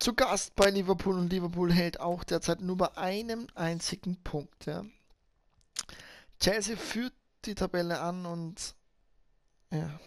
zu Gast bei Liverpool und Liverpool hält auch derzeit nur bei einem einzigen Punkt. Ja. Chelsea führt die Tabelle an und ja.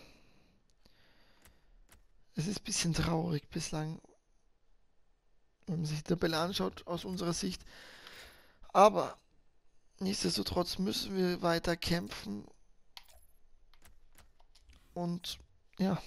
Es ist ein bisschen traurig bislang, wenn man sich die Tabelle anschaut aus unserer Sicht. Aber nichtsdestotrotz müssen wir weiter kämpfen. Und ja.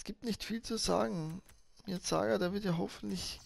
Es gibt nicht viel zu sagen. Jetzt Saga, der wird ja hoffentlich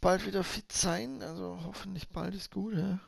bald wieder fit sein. Also hoffentlich bald ist gut. Ja.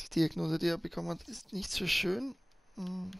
Die Diagnose, die er bekommen hat, ist nicht so schön. Hm.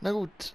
Na gut,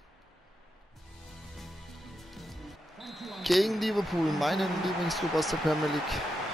gegen Liverpool, meinen Lieblingsclub aus der Premier League.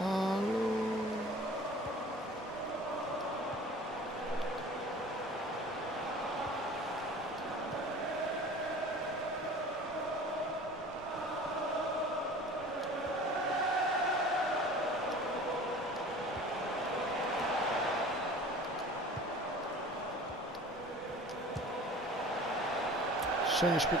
Schön gespielt.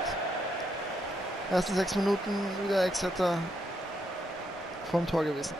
Ersten sechs Minuten wieder Exeter vom Tor gewesen.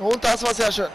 Und das war sehr schön.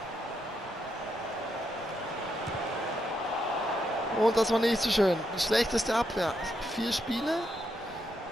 Und das war nicht so schön. Schlechteste Abwehr. Vier Spiele,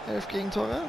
elf Gegentore.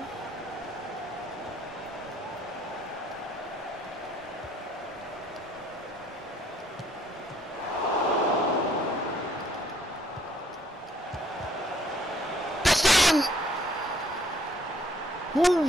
Uh.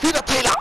Wieder Taylor.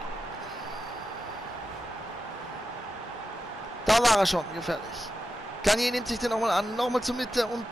Da war er schon gefährlich. Garnier nimmt sich den nochmal an, nochmal zur Mitte und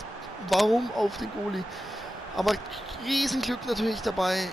warum auf den Goalie? Aber Riesenglück natürlich dabei.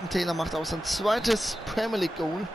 Und Taylor macht auch sein zweites Premier League Goal.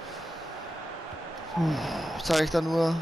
Sage ich da nur.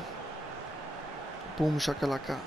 Boom, Shakalaka.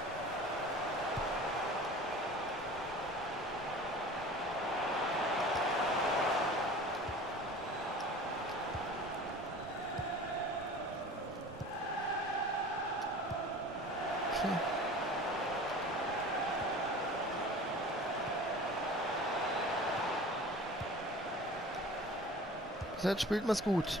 Jetzt spielt man es gut.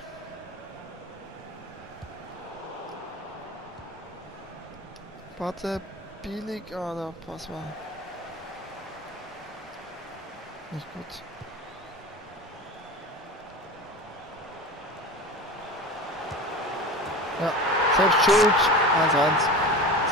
Warte, billig. Ah, der Pass war nicht gut. Ja, selbst schuld. 1-1.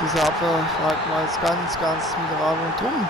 Diese Abwehr fragt man jetzt ganz, ganz miserabel und drum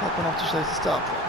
hat man auch die schlechteste Abwehr.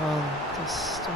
Mann, das ist doch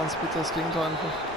ganz bitteres Gegenteil einfach.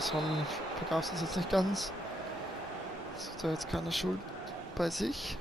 Son vergab es jetzt nicht ganz. Das ist jetzt keine Schuld bei sich.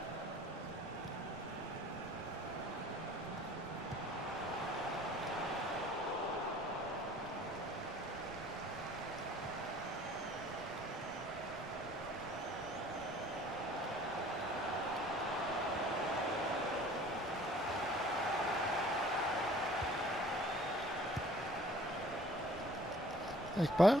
Eckball.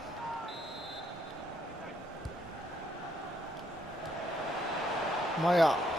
Meier.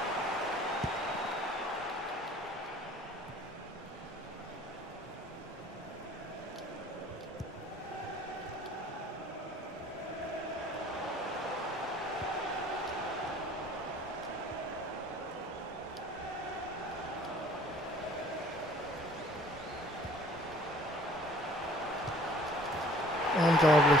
Unglaublich.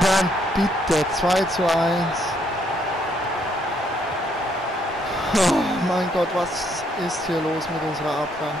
Dann bitte 2 zu 1. Oh mein Gott, was ist hier los mit unserer Abwehr?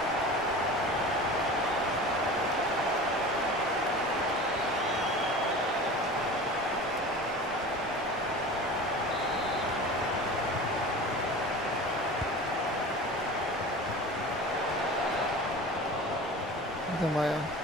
Meier.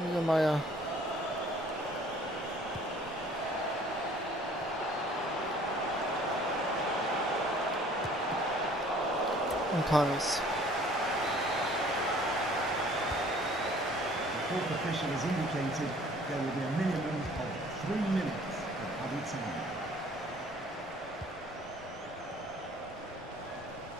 Meier. Und Paris. The official has indicated there will be a minimum of three minutes of added time.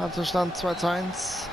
Halbzeitstand 2 zu 1.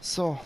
So.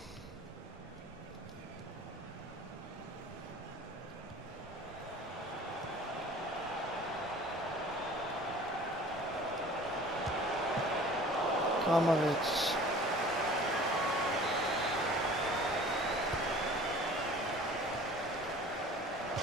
Kramaric.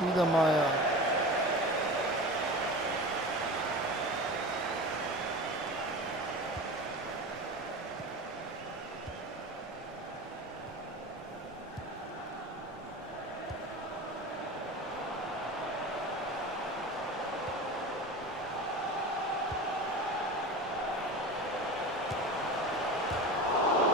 Fiedermeier.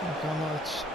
So, Kramaric.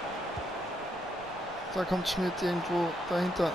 Da kommt Schmidt irgendwo dahinter.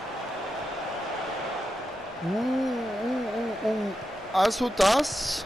Uh, uh, uh, uh. Also das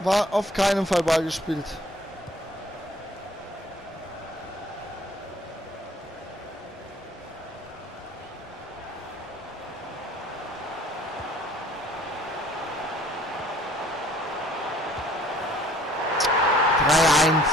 war auf keinen Fall Ball gespielt.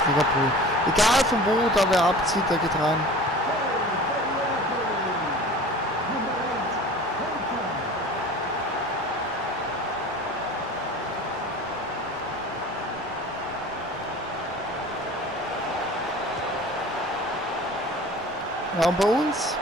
Liverpool. Egal von wo da wer abzieht, der geht rein. Ja, und bei uns?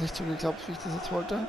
nicht so geklappt, wie ich das jetzt wollte.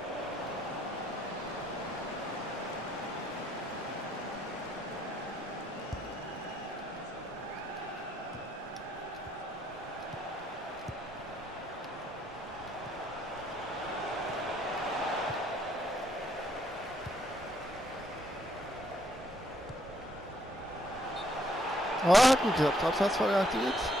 Ah, gut geklappt. Abseitsfeuer aktiviert.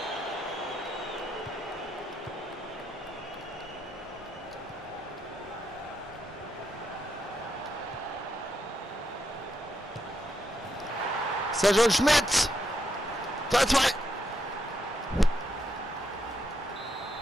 Sergio Schmidt. 3-2.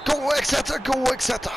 Go Exeter, go Exeter.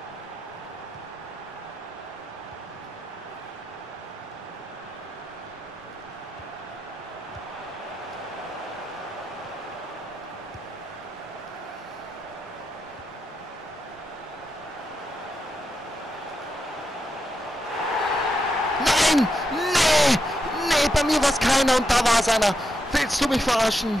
Bei mir war es keiner und da war es einer. Willst du mich verarschen?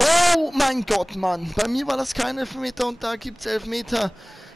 Oh mein Gott, Mann. Bei mir war das kein Elfmeter und da gibt es Elfmeter.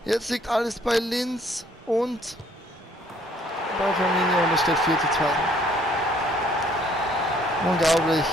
Jetzt liegt alles bei Linz und bei Familie und es steht 4 zu 2. Unglaublich.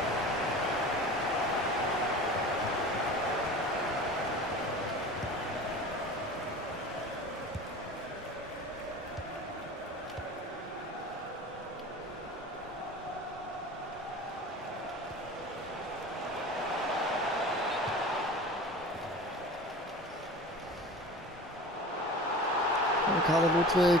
Kader Ludwig.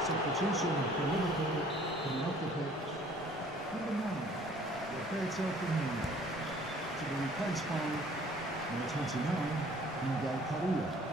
Substitution for Liverpool coming off the pitch. Number nine, Roberto Firmino. To be replaced by number 29, Miguel Carrillo.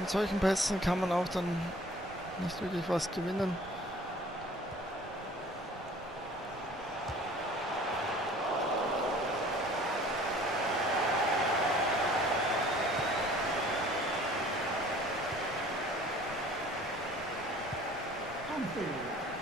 Mit solchen Pässen kann man auch dann nicht wirklich was gewinnen.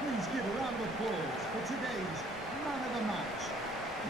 Please give a round of applause for today's man of the match.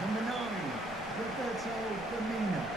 Number nine, Roberto Firmino.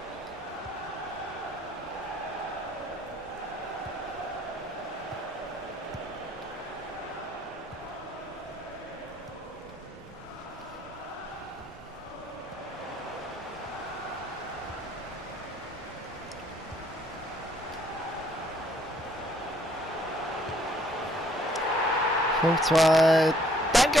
Fünf, zwei, danke!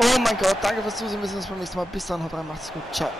Oh mein Gott, danke fürs Zusehen, wir sehen uns beim nächsten Mal. Bis dann, haut rein, macht's gut, ciao.